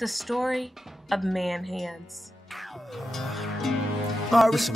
The story of man hands. Listen,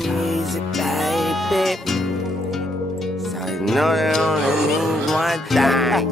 easy, baby. So you know that only means one thing.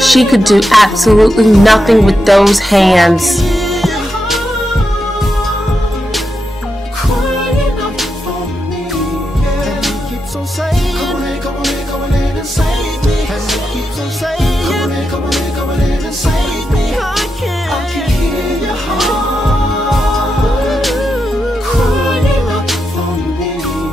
She could do absolutely nothing with those hands.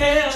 Telling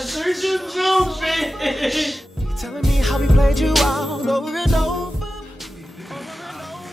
me how we played you out over and over.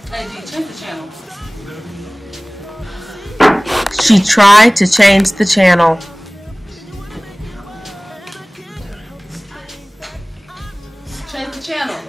Hey, D, change the channel. She tried to change the channel. Change the channel.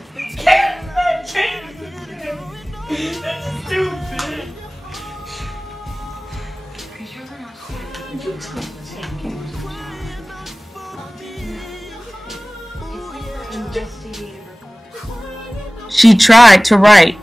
She tried to write.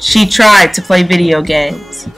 She tried to play video games.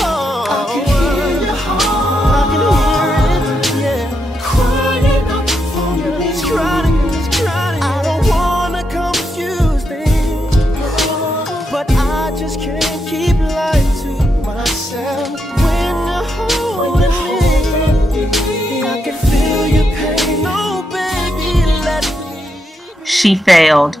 She failed.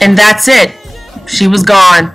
And that's it. She was gone.